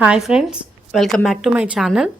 Hi friends welcome back to my channel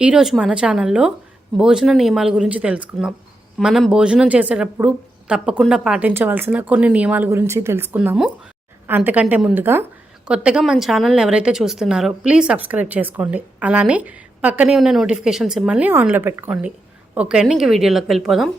ఈరోజు మన ఛానల్లో భోజన నియమాల గురించి తెలుసుకుందాం. మనం భోజనం చేసేటప్పుడు తప్పకుండా పాటించవలసిన కొన్ని నియమాల గురించి తెలుసుకుందాము. అంతకంటే ముందుగా కొత్తగా మన ఛానల్ని ఎవరైతే చూస్తున్నారో ప్లీజ్ సబ్స్క్రైబ్ చేసుకోండి. అలానే పక్కనే ఉన్న నోటిఫికేషన్ సిమ్మల్ని ఆన్లో పెట్టుకోండి. ఓకే అండి ఇంక వీడియోలోకి వెళ్ళిపోదాం.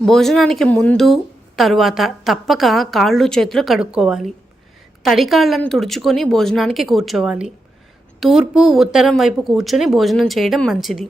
భోజనానికి ముందు తరువాత తప్పక కాళ్ళు చేతులు కడుక్కోవాలి. తడి కాళ్ళను తుడుచుకొని భోజనానికి కూర్చోవాలి. తూర్పు ఉత్తరం వైపు కూర్చొని భోజనం చేయడం మంచిది.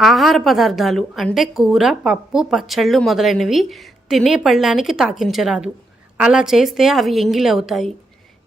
ఆహార పదార్థాలు అంటే కూర పప్పు పచ్చళ్ళు మొదలైనవి తినే పళ్ళానికి తాకించరాదు. అలా చేస్తే అవి ఎంగిలి అవుతాయి.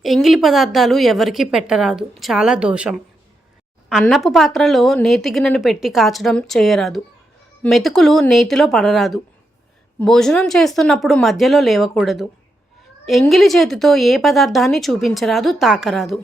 ఎంగిలి పదార్థాలు ఎవరికీ పెట్టరాదు. చాలా దోషం. అన్నపు పాత్రలో నేతిగినను పెట్టి కాచడం చేయరాదు. మెతుకులు నేతిలో పడరాదు. భోజనం చేస్తున్నప్పుడు మధ్యలో లేవకూడదు. ఎంగిలి చేతితో ఏ పదార్థాన్ని చూపించరాదు తాకరాదు.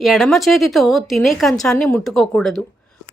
ఎడమ చేతితో తినే కంచాన్ని ముట్టుకోకూడదు.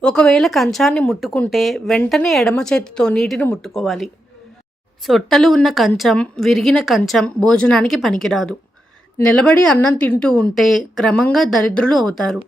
ఒకవేళ కంచాన్ని ముట్టుకుంటే వెంటనే ఎడమ చేతితో నీటిని ముట్టుకోవాలి. సొట్టలు ఉన్న కంచం విరిగిన కంచం భోజనానికి పనికిరాదు. నిలబడి అన్నం తింటూ ఉంటే క్రమంగా దరిద్రులు అవుతారు.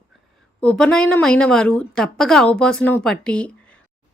ఉపనయనం వారు తప్పక అవపాసనం పట్టి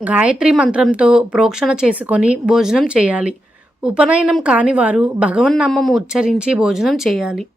గాయత్రి మంత్రంతో ప్రోక్షణ చేసుకొని భోజనం చేయాలి. ఉపనయనం కాని వారు భగవన్నామము ఉచ్చరించి భోజనం చేయాలి.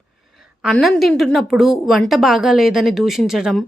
అన్నం తింటున్నప్పుడు వంట బాగాలేదని దూషించడం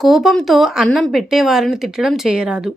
కోపంతో అన్నం పెట్టేవారిని తిట్టడం చేయరాదు.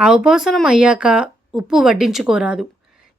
అవపోసనం అయ్యాక ఉప్పు వడ్డించుకోరాదు.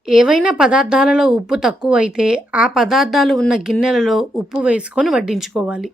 ఏవైనా పదార్థాలలో ఉప్పు తక్కువైతే ఆ పదార్థాలు ఉన్న గిన్నెలలో ఉప్పు వేసుకొని వడ్డించుకోవాలి.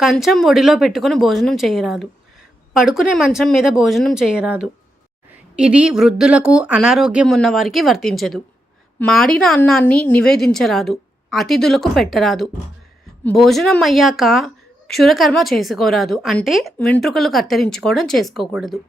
కంచం ఒడిలో పెట్టుకొని భోజనం చేయరాదు. పడుకునే మంచం మీద భోజనం చేయరాదు. ఇది వృద్ధులకు అనారోగ్యం ఉన్నవారికి వర్తించదు. మాడిన అన్నాన్ని నివేదించరాదు. అతిథులకు పెట్టరాదు. భోజనం అయ్యాక క్షురకర్మ చేసుకోరాదు. అంటే వెంట్రుకలు కత్తిరించుకోవడం చేసుకోకూడదు.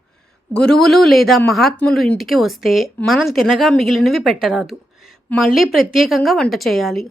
గురువులు లేదా మహాత్ములు ఇంటికి వస్తే మనం తినగా మిగిలినవి పెట్టరాదు. మళ్ళీ ప్రత్యేకంగా వంట చేయాలి.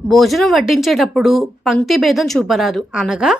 భోజనం వడ్డించేటప్పుడు పంక్తి భేదం చూపరాదు. అనగా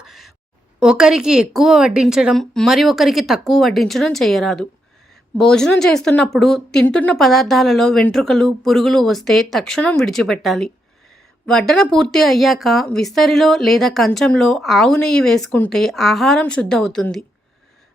ఒకరికి ఎక్కువ వడ్డించడం మరి ఒకరికి తక్కువ వడ్డించడం చేయరాదు. భోజనం చేస్తున్నప్పుడు తింటున్న పదార్థాలలో వెంట్రుకలు పురుగులు వస్తే తక్షణం విడిచిపెట్టాలి. వడ్డన పూర్తి అయ్యాక విస్తరిలో లేదా కంచంలో ఆవు నెయ్యి వేసుకుంటే ఆహారం శుద్ధ అవుతుంది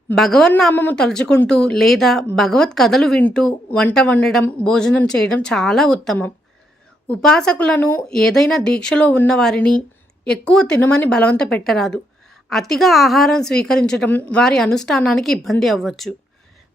భగవన్నామము తలుచుకుంటూ లేదా భగవత్ కథలు వింటూ వంట వండడం భోజనం చేయడం చాలా ఉత్తమం. ఉపాసకులను ఏదైనా దీక్షలో ఉన్నవారిని ఎక్కువ తినమని బలవంత పెట్టరాదు. అతిగా ఆహారం స్వీకరించడం వారి అనుష్ఠానానికి ఇబ్బంది అవ్వచ్చు.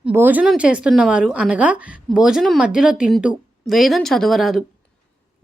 భోజనం చేస్తున్నవారు అనగా భోజనం మధ్యలో తింటూ వేదం చదవరాదు.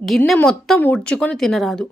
గిన్నె మొత్తం ఊడ్చుకొని తినరాదు.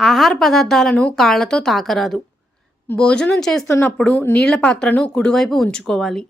ఆహార పదార్థాలను కాళ్ళతో తాకరాదు. భోజనం చేస్తున్నప్పుడు నీళ్ళ పాత్రను కుడివైపు ఉంచుకోవాలి.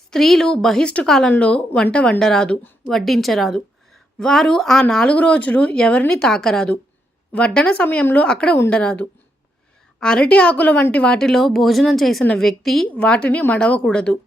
స్త్రీలు బహిష్టు కాలంలో వంట వండరాదు వడ్డించరాదు. వారు ఆ నాలుగు రోజులు ఎవరిని తాకరాదు. వడ్డన సమయంలో అక్కడ ఉండరాదు. అరటి ఆకుల వంటి వాటిలో భోజనం చేసిన వ్యక్తి వాటిని మడవకూడదు.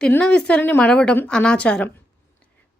తిన్న విస్తరిని మడవడం అనాచారం.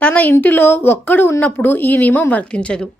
తన ఇంటిలో ఒక్కడు ఉన్నప్పుడు ఈ నియమం వర్తించదు.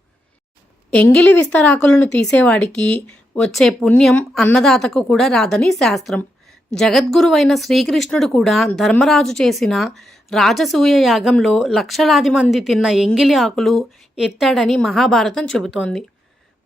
ఎంగిలి విస్తరాకులను తీసేవాడికి వచ్చే పుణ్యం అన్నదాతకు కూడా రాదని శాస్త్రం. జగద్గురువైన శ్రీకృష్ణుడు కూడా ధర్మరాజు చేసిన రాజసూయ యాగంలో లక్షలాది మంది తిన్న ఎంగిలి ఆకులు ఎత్తాడని మహాభారతం చెబుతోంది.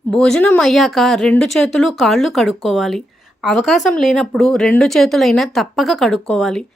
భోజనం అయ్యాక రెండు చేతులు కాళ్ళు కడుక్కోవాలి. అవకాశం లేనప్పుడు రెండు చేతులైనా తప్పక కడుక్కోవాలి.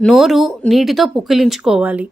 నోరు నీటితో పుక్కిలించుకోవాలి.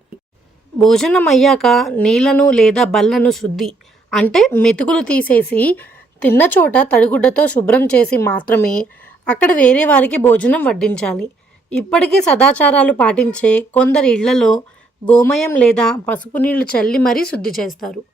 భోజనం అయ్యాక నీళ్ళను లేదా బల్లను శుద్ధి అంటే మెతుకులు తీసేసి తిన్న చోట తడిగుడ్డతో శుభ్రం చేసి మాత్రమే అక్కడ వేరే వారికి భోజనం వడ్డించాలి. ఇప్పటికీ సదాచారాలు పాటించే కొందరి ఇళ్ళలో గోమయం లేదా పసుపు నీళ్ళు చల్లి మరీ శుద్ధి చేస్తారు.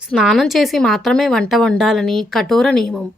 స్నానం చేసి మాత్రమే వంట వండాలని కఠోర నియమం.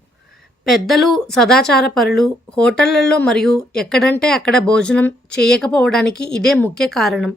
పెద్దలు సదాచార పరులు హోటళ్ళలో మరియు ఎక్కడంటే అక్కడ భోజనం చేయకపోవడానికి ఇదే ముఖ్య కారణం.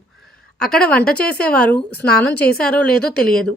అక్కడ వంట చేసేవారు స్నానం చేశారో లేదో తెలియదు.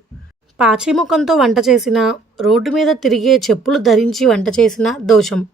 పాచిముఖంతో వంట చేసిన రోడ్డు మీద తిరిగే చెప్పులు ధరించి వంట చేసిన దోషం.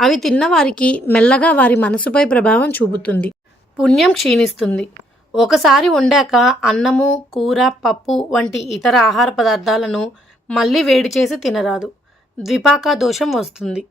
అవి తిన్నవారికి మెల్లగా వారి మనసుపై ప్రభావం చూపుతుంది. పుణ్యం క్షీణిస్తుంది. ఒకసారి వండాక అన్నము కూర పప్పు వంటి ఇతర ఆహార పదార్థాలను మళ్ళీ వేడి చేసి తినరాదు. ద్విపాక దోషం వస్తుంది.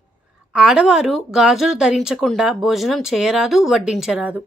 ఆడవారు గాజులు ధరించకుండా భోజనం చేయరాదు వడ్డించరాదు.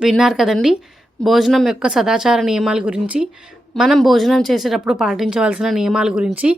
విన్నారు కదండి? భోజనం యొక్క సదాచార నియమాల గురించి మనం భోజనం చేసేటప్పుడు పాటించవలసిన నియమాల గురించి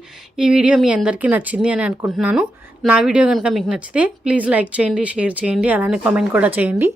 ఈ వీడియో మీ అందరికీ నచ్చింది అని అనుకుంటున్నాను. నా వీడియో కనుక మీకు నచ్చితే ప్లీజ్ లైక్ చేయండి షేర్ చేయండి అలానే కామెంట్ కూడా చేయండి.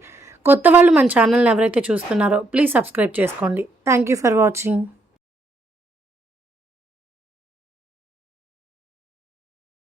కొత్త వాళ్ళు మన ఛానల్ని ఎవరైతే చూస్తున్నారో ప్లీజ్ సబ్స్క్రైబ్ చేసుకోండి. Thank you for watching.